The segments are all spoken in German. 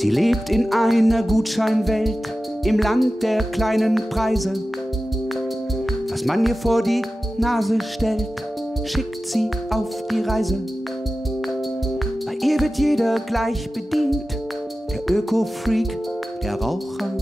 Sie lebt in einer Gutscheinwelt im Land der kleinen Preise. Was man ihr vor die Nase stellt, schickt sie auf die Reise. Bei ihr wird jeder gleich bedient, der Öko-Freak, der Raucher.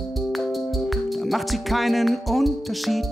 Da macht sie keinen Unterschied,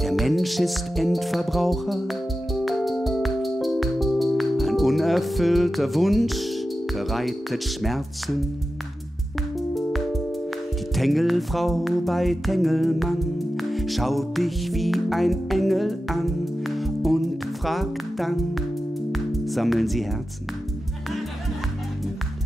der Mensch ist Endverbraucher. Ein unerfüllter Wunsch bereitet Schmerzen. Tengelfrau bei Tengelmann schaut dich wie ein Engel an und fragt dann, sammeln Sie Herzen?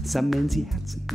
Sammeln Sie Herzen?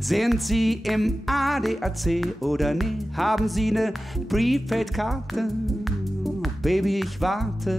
Sind Sie im ADAC oder nee? Haben Sie eine Prepaid-Karte? Oh, Baby, ich warte.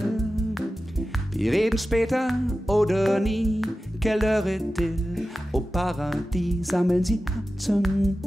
Wir reden später oder nie. Kelleretil, au Paradies, sammeln Sie Herzen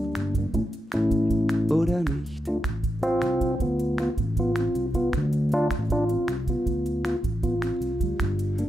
oder nicht?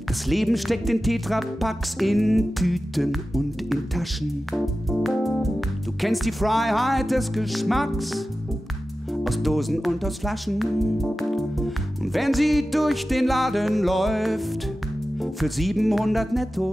Das Leben steckt in Tetrapacks, in Tüten und in Taschen. Du kennst die Freiheit des Geschmacks aus Dosen und aus Flaschen. Und wenn sie durch den Laden läuft, für 700 netto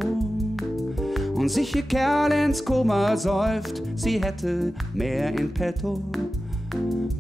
und sich ihr Kerl ins Koma säuft, sie hätte mehr in petto.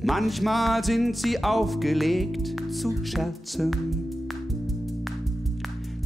Manchmal sind sie aufgelegt zu Scherzen.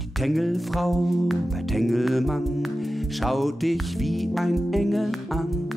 Die Tengelfrau bei Tengelmann schaut dich wie ein Engel an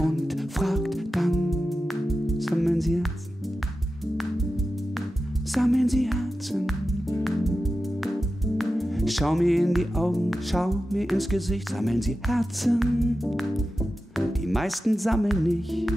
und fragt dann, sammeln Sie Herzen? Sammeln Sie Schau mir in die Augen, schau mir ins Gesicht, sammeln Sie Herzen. Die meisten sammeln nicht.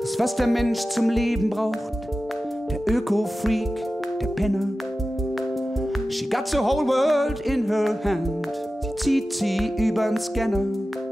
Das, was der Mensch zum Leben braucht, der Öko-Freak, der Penner. She got the whole world in her hand. Sie zieht sie übern Scanner.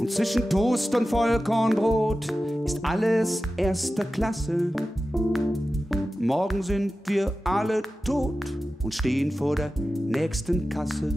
Und zwischen Toast und Vollkornbrot ist alles erster Klasse. Morgen sind wir alle tot und stehen vor der nächsten Kasse.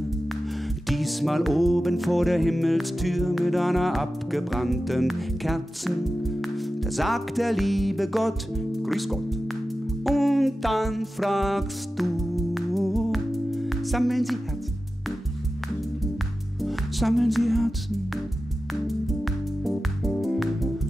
Diesmal oben vor der Himmelstür mit einer abgebrannten Kerzen. Da sagt der liebe Gott, Grüß Gott. Und dann fragst du, sammeln Sie Herzen? Sammeln Sie Herzen?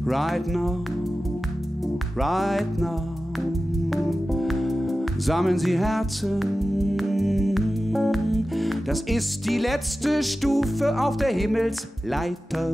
Right now, right now, sammeln Sie Herzen. Das ist die letzte Stufe auf der Himmelsleiter.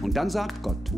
Und dann sagt Gott,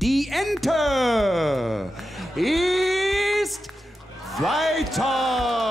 die Ente ist weiter.